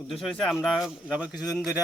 উদ্দেশ্য হয়েছে আমরা যাবার কিছুদিন ধরে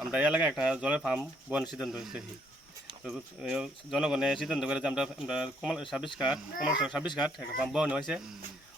আমরা এলাকায় একটা জলের ফার্ম বন সিদ্ধান্ত হয়েছে জনগণে সিদ্ধান্ত করে যে আমরা কমল ছাব্বিশ ঘাট কমল ছাব্বিশ ঘাট একটা ফার্ম বন হয়েছে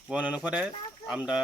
বন পরে আমরা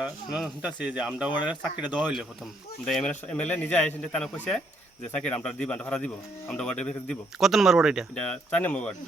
শুনতেছি যে আমরা ওনার চাকরিটা দেওয়া হইলে প্রথম। আমরা এমএলএ এমএলএ নিজে আইসেন তারা কইছে যে চাকরি আমরা দিব আমরা ভাড়া দিব আমরা ওয়ার্ডের ভিতরে দিব। কত নম্বর ওয়ার্ড এটা? এটা চার নম্বর ওয়ার্ড।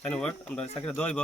চার নম্বর ওয়ার্ড আমরা চাকরিটা দেওয়া হইব।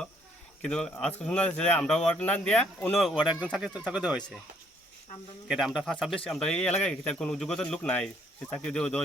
কিন্তু আজকে শোনা যে আমরা ওয়ার্ড না দিয়া অন্য ওয়ার্ড একজন চাকরি চাকরি দেওয়া হয়েছে কেটে আমরা ফার্স্ট ছাব্বিশ আমরা এই এলাকায় এটা কোনো যোগ্যতার লোক নাই সে চাকরি দেওয়া দেওয়া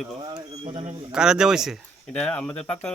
কারা দেওয়া হয়েছে এটা আমাদের প্রাক্তন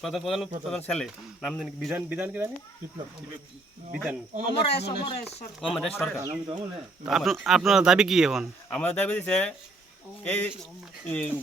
প্রধান প্রধান প্রধান ছেলে নাম জানি বিধান বিধান কি জানি? বিধান। আমাদের সরকার। আপনার দাবি কি এখন? আমাদের দাবি দিচ্ছে এই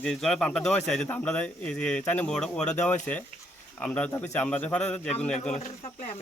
যে জলের পাম্পটা দেওয়া হয়েছে যে আমরা এই যে অর্ডার দেওয়া হয়েছে আমরা দাবি চাই আমাদের পারে যে কোনো একজন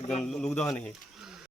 একজন লোক দেওয়া নেই